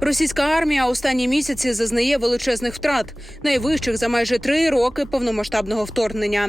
Російська армія останні місяці зазнає величезних втрат, найвищих за майже три роки повномасштабного вторгнення.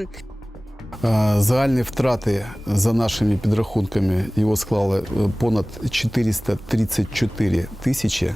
Загальні втрати за нашими підрахунками його склали е, понад 434 тисячі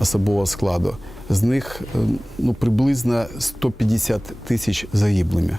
особового складу. З них е, ну, приблизно 150 тисяч загиблими.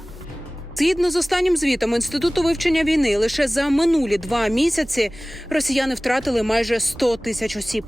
Згідно з останнім звітом інституту вивчення війни, лише за минулі два місяці росіяни втратили майже 100 тисяч осіб.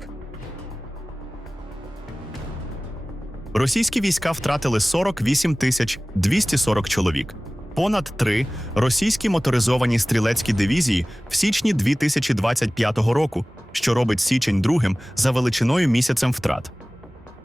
Російські війська втратили 48 тисяч 240 чоловік. Понад три російські моторизовані стрілецькі дивізії в січні 2025 року, що робить січень другим за величиною місяцем втрат.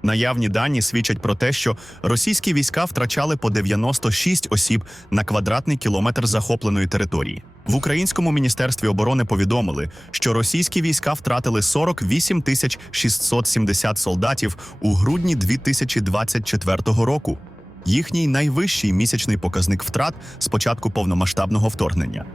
Наявні дані свідчать про те, що російські війська втрачали по 96 осіб на квадратний кілометр захопленої території. В українському міністерстві оборони повідомили, що російські війська втратили 48 тисяч 670 солдатів у грудні 2024 року. Їхній найвищий місячний показник втрат з початку повномасштабного вторгнення.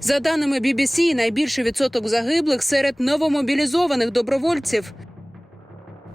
За даними BBC, найбільший відсоток загиблих серед новомобілізованих добровольців.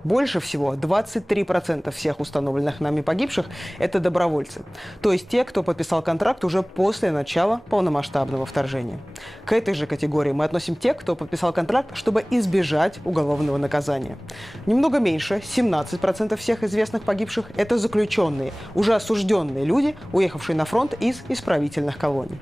Больше всего 23% всех установленных нами погибших – это добровольцы. То есть те, кто подписал контракт уже после начала полномасштабного вторжения. К этой же категории мы относим тех, кто подписал контракт, чтобы избежать уголовного наказания. Немного меньше, 17% всех известных погибших – это заключенные, уже осужденные люди, уехавшие на фронт из исправительных колоний.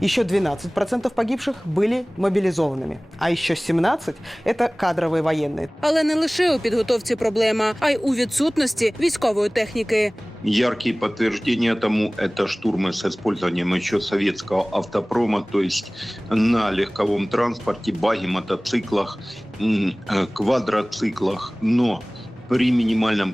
Еще 12% погибших были мобилизованными, а еще 17% – это кадровые военные. Але не лише у підготовці проблема, а й у відсутності військової техніки. Яркие подтверждения тому – это штурмы с использованием еще советского автопрома, то есть на легковом транспорте, баги, мотоциклах, м, э, квадроциклах, но при минимальном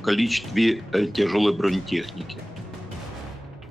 количестве э, тяжелой бронетехники.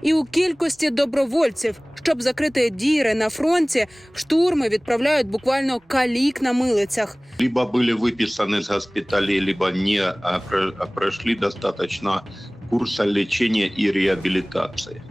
І у кількості добровольців, щоб закрити діри на фронті, штурми відправляють буквально калік на милицях. Либо были выписаны из госпиталей, либо не а, про- а, прошли достаточно курса лечения и реабилитации.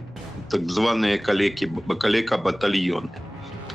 Так званые калеки, калека-батальоны.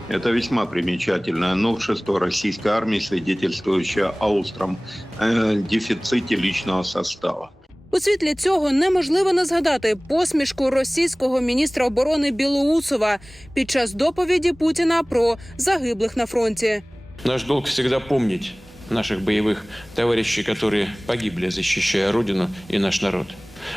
Это весьма примечательное новшество российской армии, свидетельствующее о остром э, дефиците личного состава. У світлі цього неможливо не згадати посмішку російського міністра оборони Білоусова під час доповіді Путіна про загиблих на фронті. Наш долг всегда помнить наших боевых товарищей, которые погибли, защищая Родину и наш народ.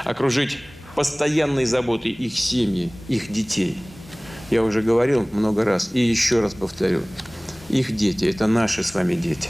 Окружить постоянной заботой их семьи, их детей. Я уже говорил много раз и еще раз повторю. Их дети – это наши с вами дети.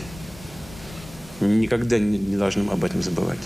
Никогда не не должны об этом забывать.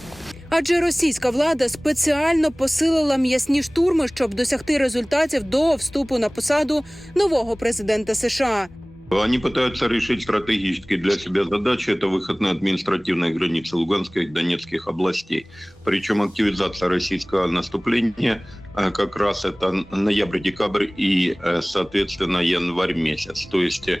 Адже російська влада спеціально посилила м'ясні штурми, щоб досягти результатів до вступу на посаду нового президента США. Они пытаются решить стратегические для себя задачи. Это выход на административные границы Луганской и Донецких областей. Причем активизация российского наступления э, как раз это ноябрь-декабрь и, э, соответственно, январь месяц. То есть э,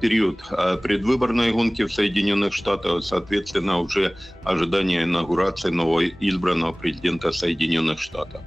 период предвыборной гонки в Соединенных Штатах, соответственно, уже ожидание инаугурации нового избранного президента Соединенных Штатов.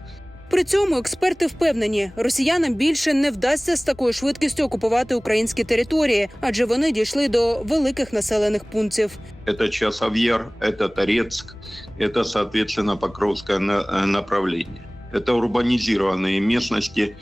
При цьому експерти впевнені, росіянам більше не вдасться з такою швидкістю окупувати українські території, адже вони дійшли до великих населених пунктів. Это Часовьяр, это Торецк, это, соответственно, Покровское на- э, направление. Это урбанизированные местности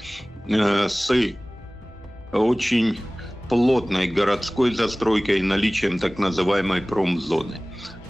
э, с очень плотной городской застройкой и наличием так называемой промзоны.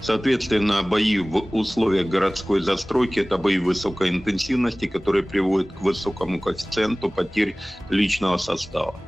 Соответственно, бои в условиях городской застройки – это бои высокой интенсивности, которые приводят к высокому коэффициенту потерь личного состава.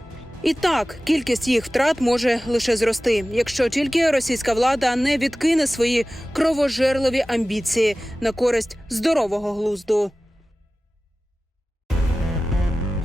І так, кількість їх втрат може лише зрости, якщо тільки російська влада не відкине свої кровожерливі амбіції на користь здорового глузду.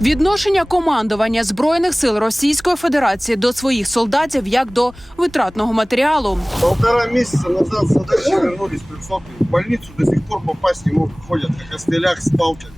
Відношення командування збройних сил Російської Федерації до своїх солдатів як до витратного матеріалу. Полтора месяца назад задачи вернулись трехсотые. В больницу до сих пор попасть не могут. Ходят на костылях с палками.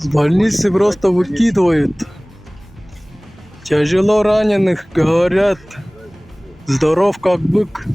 С больницы просто выкидывают. Тяжело раненых, говорят, здоров как бык.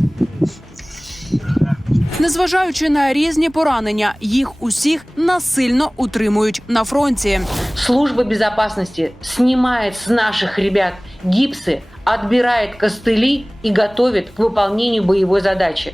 Незважаючи на різні поранення, їх усіх насильно утримують на фронті. Служба безопасности снимает с наших ребят гипсы, отбирает костыли и готовит к выполнению боевой задачи.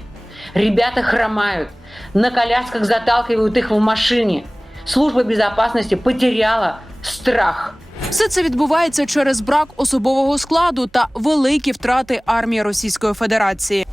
Ребята хромают, на колясках заталкивают их в машине. Служба безопасности потеряла страх. Все це відбувається через брак особового складу та великі втрати армії Російської Федерації.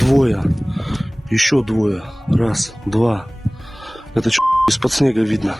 Двое. Еще двое. Раз, два. Это что, из-под снега видно.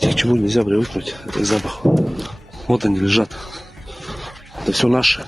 К чему нельзя привыкнуть, этот запах. Вот они лежат. Это все наше.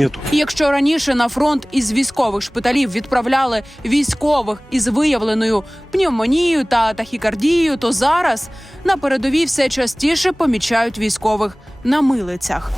Нету. І якщо раніше на фронт із військових шпиталів відправляли військових із виявленою пневмонією та тахікардією, то зараз на передовій все частіше помічають військових на милицях.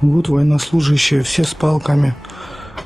Вот военнослужащие, все с палками.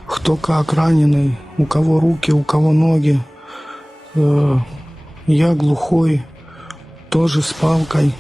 Кто как раненый, у кого руки, у кого ноги. Э, я глухой, тоже с палкой.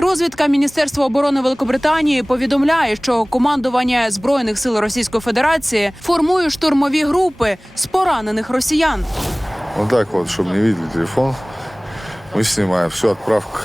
Розвідка Міністерства оборони Великобританії повідомляє, що командування збройних сил Російської Федерації формує штурмові групи з поранених росіян. Вот так вот, чтобы не видели телефон, мы снимаем всю отправку.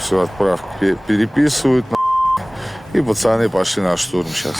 Всю отправку пе- переписывают, на и пацаны пошли на штурм сейчас.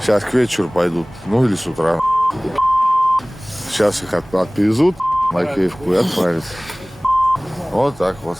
Сейчас к вечеру пойдут, ну или с утра. Сейчас их от- отвезут на Киевку и отправят. Вот так вот.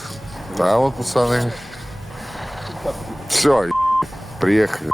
Да, вот пацаны. Все, приехали.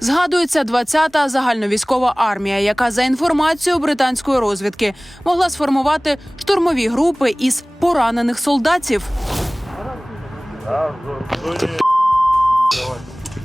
Згадується 20-та загальновійськова армія, яка за інформацією британської розвідки могла сформувати штурмові групи із поранених солдатів.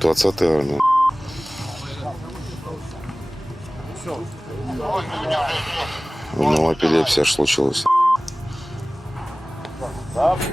20 армия. Ну, эпилепсия ж случилась.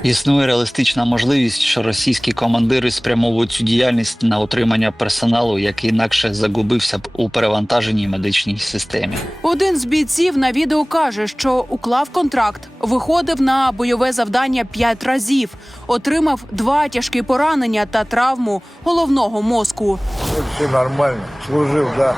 Існує реалістична можливість, що російські командири спрямовують цю діяльність на утримання персоналу, який інакше загубився б у перевантаженій медичній системі. Один з бійців на відео каже, що уклав контракт, виходив на бойове завдання п'ять разів, отримав два тяжкі поранення та травму головного мозку. Все нормально. Служил, да.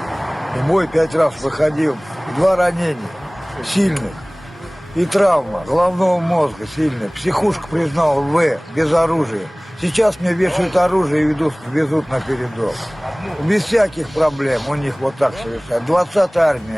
И мой пять раз выходил. Два ранения сильных. И травма головного мозга сильная. Психушка признал В, без оружия. Сейчас мне вешают оружие и ведут, везут на передок. Без всяких проблем у них вот так совершают. 20 армия.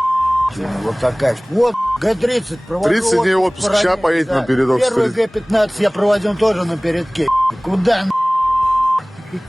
Вот такая. Вот Г-30 проводил 30 дней отпуск отпуск, ща по ранению, поедет да. на передок Первый встретить. Г-15 я проводил тоже на передке. Куда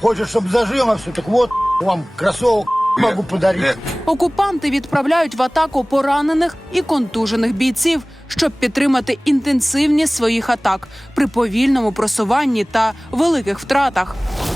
Хочешь, чтобы зажимо все, так вот вам кроссовок могу подарить. Окупанти відправляють в атаку поранених і контужених бійців, щоб підтримати інтенсивність своїх атак при повільному просуванні та великих втратах.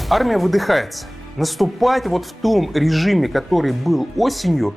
армия выдыхается. Наступать вот в том режиме, который был осенью,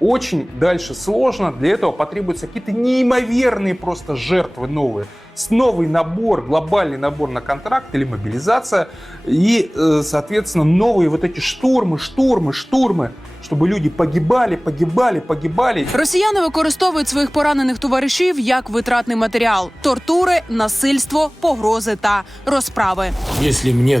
очень дальше сложно. Для этого потребуются какие-то неимоверные просто жертвы новые. С новый набор, глобальный набор на контракт или мобилизация. И, э, соответственно, новые вот эти штурмы, штурмы, штурмы, чтобы люди погибали, погибали, погибали. Росіяни використовують своїх поранених товаришів як витратний матеріал: тортури, насильство, погрози та розправи. Если мне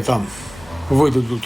там выдадут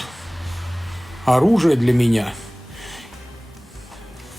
оружие для меня,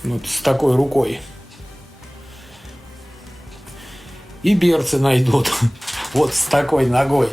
вот с такой рукой, и берцы найдут вот с такой ногой,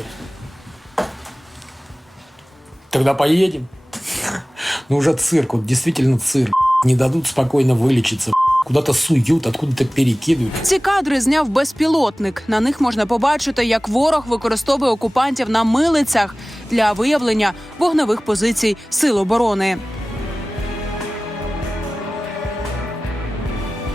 тогда поедем. Ну уже цирк, вот действительно цирк. Не дадут спокойно вылечиться. Куда-то суют, откуда-то перекидывают. Ці кадри зняв безпілотник. На них можна побачити, як ворог використовує окупантів на милицях для виявлення вогневих позицій сил оборони.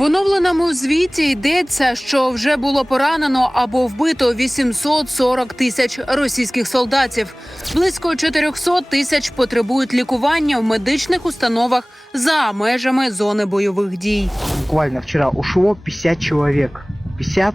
В оновленому звіті йдеться, що вже було поранено або вбито 840 тисяч російських солдатів. Близько 400 тисяч потребують лікування в медичних установах за межами зони бойових дій. Буквально вчера ушло 50 человек. 50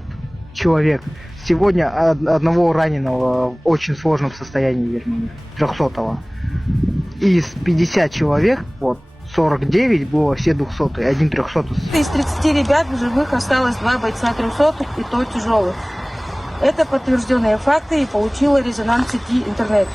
человек. Сегодня од- одного раненого в очень сложном состоянии вернули. 300-го. Из 50 человек, вот, 49 было все 200 один 300 Из 30 ребят в живых осталось два бойца 300 и то тяжелых. Это подтвержденные факты и получила резонанс сети интернет.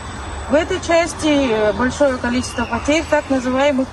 В этой части э, большое количество потерь так называемых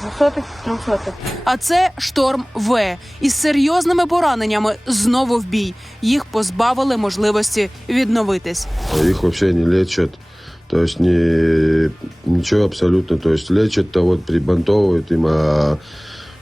двухсотых, трехсотых. А це шторм В із серйозними пораненнями знову в бій. Їх позбавили можливості відновитись. Их вообще не лечат. То есть не, ничего абсолютно. То есть лечат-то вот прибантовывают им, а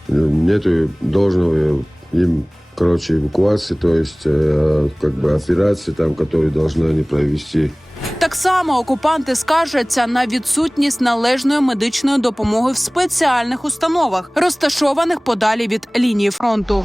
нету должного им, короче, эвакуации, то есть э, как бы операции там, которые должны они провести. Так само окупанти скаржаться на відсутність належної медичної допомоги в спеціальних установах, розташованих подалі від лінії фронту.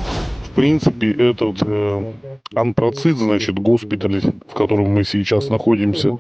В принципе, этот э, антрацит, значит, госпиталь, в котором мы сейчас находимся,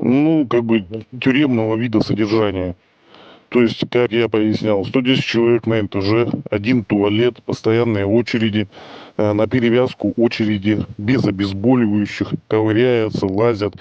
ну, как бы тюремного вида содержания. То есть, как я пояснял, 110 человек на этаже, один туалет, постоянные очереди, э, на перевязку очереди, без обезболивающих, ковыряются, лазят.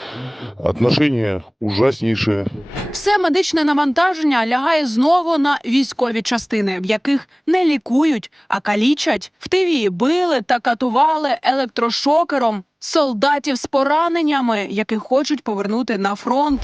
Отношения ужаснейшие. Все медичне навантаження лягає знову на військові частини, в яких не лікують, а калічать. В ТВ били та катували електрошокером солдатів з пораненнями, яких хочуть повернути на фронт.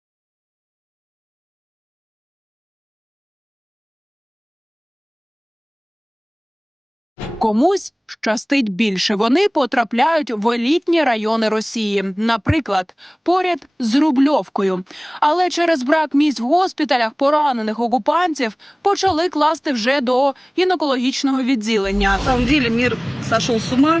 Комусь щастить більше. Вони потрапляють в елітні райони Росії, наприклад, поряд з Рубльовкою. Але через брак місць в госпіталях поранених окупантів почали класти вже до гінекологічного відділення. На самом деле мир сошел с ума.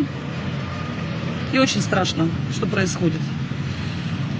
И очень страшно, что происходит.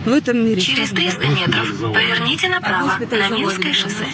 В этом мире. Через 300 метров поверните направо на Минское шоссе.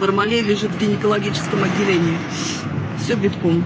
Бармалей лежит в гинекологическом отделении. Битком.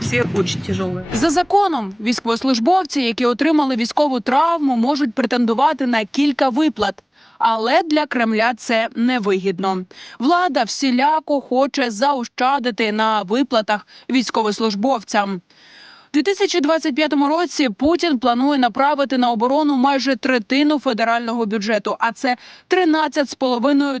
Все очень тяжелые. За законом військовослужбовці, які отримали військову травму, можуть претендувати на кілька виплат. Але для Кремля це невигідно. Влада всіляко хоче заощадити на виплатах військовослужбовцям. У 2025 році Путін планує направити на оборону майже третину федерального бюджету, а це 13,5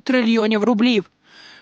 трильйонів рублів.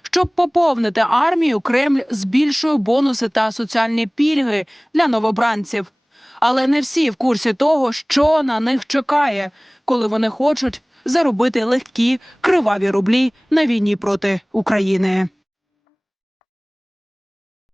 Щоб поповнити армію, Кремль збільшує бонуси та соціальні пільги для новобранців. Але не всі в курсі того, що на них чекає, коли вони хочуть заробити легкі криваві рублі на війні проти України.